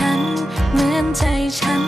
ฉัน เหมือนใจฉัน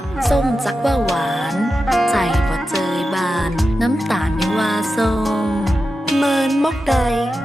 ก ส้มจักว่าหวาน ใจบ่เจยบาน น้ำตาลยังว่าส้มเมินมกใด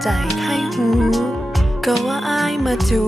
ใจไข้หู ก็ว่าอายมาจุ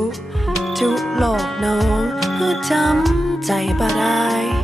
จุหลอกน้องเพื่อจำใจบ่ได้